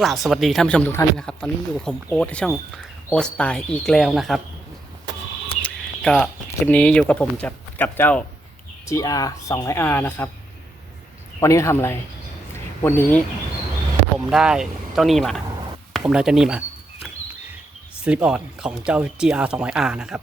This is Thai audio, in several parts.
กล่าวสวัสดีท่านผู้ชมทุกท่านนะครับ ตอนนี้อยู่กับผมโอ๊ตในช่องโอ๊ตสไตล์อีกแล้วนะครับ ก็คลิปนี้อยู่กับผมจะกับเจ้า GR 200R นะครับ วันนี้มาทำอะไร วันนี้ผมได้เจ้านี่มา ผมได้เจ้านี่มาสลิปออนของเจ้า GR 200R นะครับ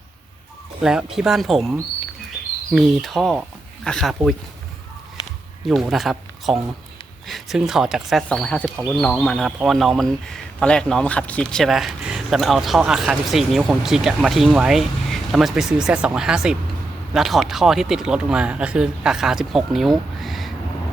แล้วที่บ้านผมมีท่ออาคาพุยอยู่นะครับของ ซึ่งถอดจาก Z 250ของรุ่นน้องมานะครับ เพราะว่าน้องมันตอนแรกน้องมันขับคิกใช่ไหมแต่มันเอาท่ออาคา14 นิ้วของคิกมาทิ้งไว้ แล้วมันไปซื้อ Z 250แล้วถอดท่อที่ติดรถออกมา ก็คืออาคา16 นิ้ว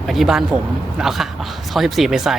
ไปที่บ้านผมเอาค่ะเอาท่อ 14 ไปใส่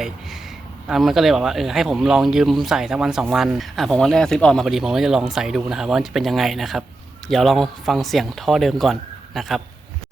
มันก็เลยบอกว่าเออให้ผมลองยืมใส่สักวันสองวันอะผมก็ได้ซิปออนมาพอดีผมก็จะลองใส่ดูนะครับว่าจะเป็นยังไงนะครับ เดี๋ยวลองฟังเสียงท่อเดิมก่อนนะครับ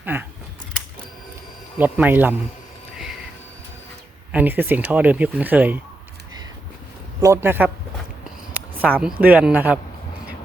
อะรถไม่ลำ อันนี้คือเสียงท่อเดิมที่คุ้นเคย รถนะครับสามเดือนนะครับ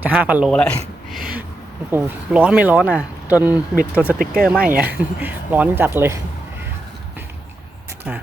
จะห้าพันโลแล้วโอ้โหร้อนไม่ร้อนอะ จนบิดจนสติกเกอร์ไหมอะ ร้อนจัดเลย อะ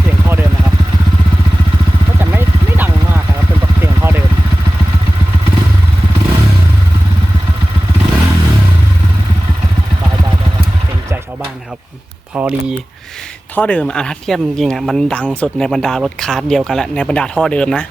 เสียงท่อเดิมนะครับ ก็จะไม่ไม่ดังมากนะครับ เป็นเสียงท่อเดิม บายบายบายเกรงใจชาวบ้านนะครับ พอดี ท่อเดิมอะถ้าเทียบจริงๆอะมันดังสุดในบรรดารถคาร์ดเดียวกันแหละในบรรดาท่อเดิมนะ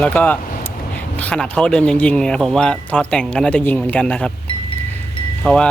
แล้วก็ขนาดท่อเดิมยังยิงเนี่ยผมว่าท่อแต่งก็น่าจะยิงเหมือนกันนะครับ เพราะว่า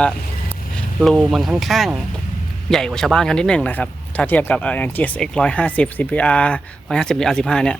รูมันค่อนข้างใหญ่กว่าชาวบ้านเขานิดหนึ่งนะครับ ถ้าเทียบกับอะอย่าง GSX 150 CBR 150 หรือ R15 เนี่ย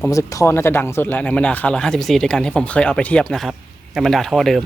ผมรู้สึกท่อน่าจะดังสุดแล้วในบรรดาคาร์150 c ด้วยกันที่ผมเคยเอาไปเทียบนะครับ ในบรรดาท่อเดิม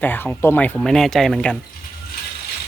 แต่ของตัวใหม่ผมไม่แน่ใจเหมือนกัน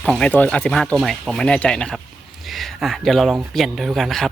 ของไอตัว R15 ตัวใหม่ ผมไม่แน่ใจนะครับ อะเดี๋ยวเราลองเปลี่ยนดูกันนะครับ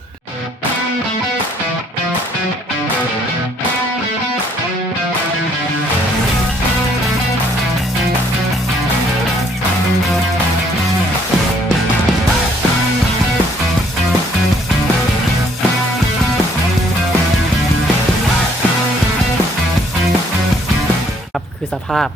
ครับคือสภาพ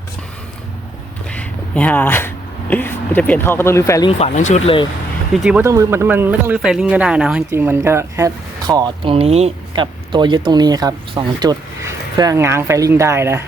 เนี่ย มันจะเปลี่ยนท่อก็ต้องรื้อแฟลิงขวานทั้งชุดเลย จริงๆไม่ต้องรื้อมันมันไม่ต้องรื้อแฟลิงก็ได้นะ จริงๆมันก็แค่ถอดตรงนี้กับตัวยึดตรงนี้ครับสองจุดเพื่อง้างแฟลิงได้นะ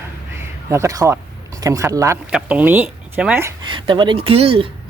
แล้วก็ถอดเข็มขัดรัดกับตรงนี้ใช่ไหมแต่ประเด็นคือ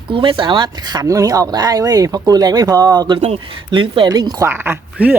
กูไม่สามารถขันตรงนี้ออกได้เว้ยเพราะกูแรงไม่พอกูต้องรื้อแฟลิงขวาเพื่อ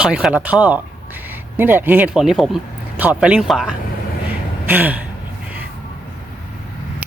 ถอยขัดรัดท่อ นี่แหละเหตุผลที่ผมถอดแฟลิงขวา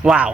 ว้าว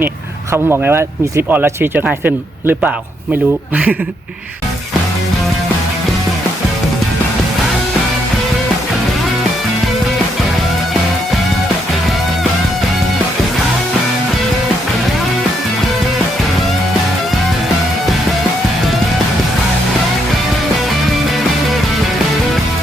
นี่เขาบอกไงว่ามีซิปออนแล้วชีวิตจะง่ายขึ้นหรือเปล่าไม่รู้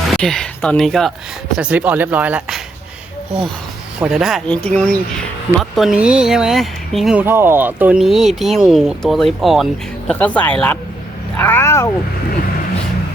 โอเคตอนนี้ก็ใส่สลิปออนเรียบร้อยแล้ว โอ้กว่าจะได้ จริงๆมันมี น็อตตัวนี้ใช่ไหมที่หูท่อตัวนี้ที่หูตัวสลิปอ่อน แล้วก็สายรัด อ้าว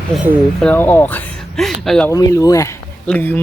โอ้โหไปแล้วออก แล้วเราก็ไม่รู้ไง ลืม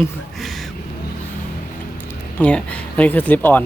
เนี่ยอันนี้คือสลิปอ่อน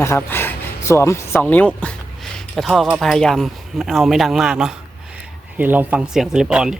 นะครับ สวมสองนิ้ว แต่ท่อก็พยายามเอาไม่ดังมากเนาะเดี๋ยวลองฟังเสียงสลิปอ่อนดิ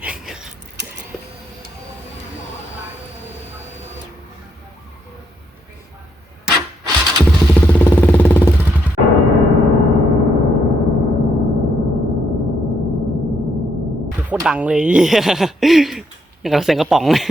โคตรดังเลยอย่างกับเสียงกระป๋องเลย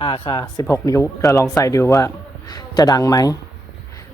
อาค่ะ 16 นิ้วเราลองใส่ดูว่าจะดังไหม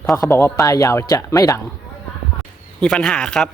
เพราะเขาบอกว่าปลายยาวจะไม่ดัง มีปัญหาครับ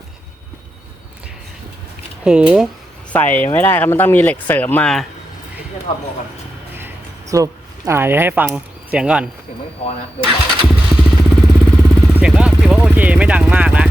หูใส่ไม่ได้ครับ มันต้องมีเหล็กเสริมมาที่ถอดหมวกก่อนสรุปอ่าเดี๋ยวให้ฟังเสียงก่อน เสียงไม่พอนะเดินเบาเสียงก็ถือว่าโอเคไม่ดังมากนะ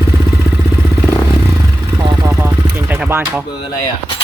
พอพอพอเกรงใจชาวบ้านเขาเบอร์อะไรอะเบอร์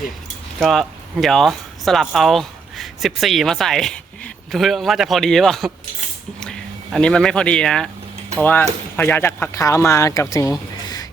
สิบก็เดี๋ยวสลับเอา14มาใส่ ดูว่าจะพอดีหรือเปล่า อันนี้มันไม่พอดีนะ เพราะว่าพยาจากพักเท้ามากับถึง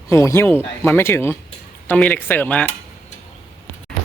หูหิ้วมันไม่ถึง ต้องมีเหล็กเสริมมา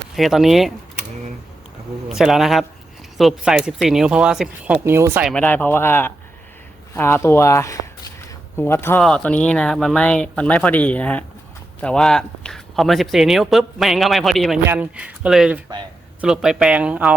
โอเคตอนนี้เสร็จแล้วนะครับ สรุปใส่ 14 นิ้วเพราะว่า 16 นิ้วใส่ไม่ได้ เพราะว่าอ่าตัวหัวท่อตัวนี้นะครับมันไม่มันไม่พอดีนะฮะแต่ว่า พอมัน 14 นิ้วปุ๊บแม่งก็ไม่พอดีเหมือนกัน ก็เลยแปลงสรุปไปแปลงเอา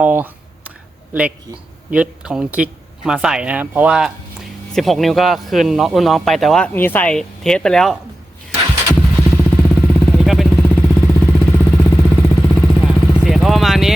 เหล็กยึดของคิกมาใส่นะครับเพราะว่า 16 นิ้วก็คืนน้องรุ่นน้องไปแต่ว่ามีใส่เทสไปแล้ว อันนี้ก็เป็นอ่าเสียงก็ประมาณนี้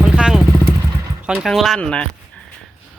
ค่อนข้างค่อนข้างลั่นนะ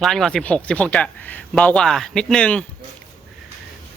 ลั่นกว่า 16 16 จะเบากว่านิดนึง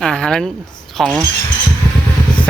อ่าอันนั้นของ Z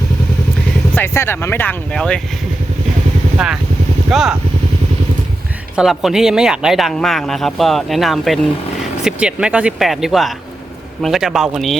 250ใส่ Z อะมันไม่ดังอยู่แล้วเลยอะก็สำหรับคนที่ไม่อยากได้ดังมากนะครับ ก็แนะนำเป็น 17 ไม่ก็ 18 ดีกว่า มันก็จะเบากว่านี้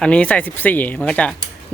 อันนี้ใส่ 14 มันก็จะ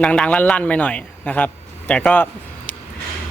ดังๆ ลั่นๆไปหน่อยนะครับ แต่ก็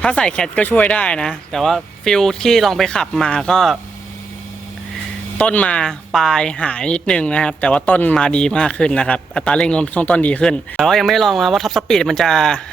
ถ้าใส่แคทก็ช่วยได้นะ แต่ว่าฟิลที่ลองไปขับมาก็ ต้นมาปลายหายนิดนึงนะครับ แต่ว่าต้นมาดีมากขึ้นนะครับ อัตราเร่งลมช่วงต้นดีขึ้น แต่ว่ายังไม่ลองนะว่าท็อปสปีดมันจะ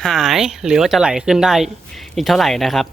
หายหรือว่าจะไหลขึ้นได้อีกเท่าไหร่นะครับ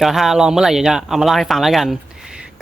ก็ถ้าลองเมื่อไหร่จะเอามาเล่าให้ฟังแล้วกัน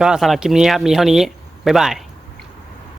ก็สำหรับคลิปนี้ครับมีเท่านี้บ๊ายบาย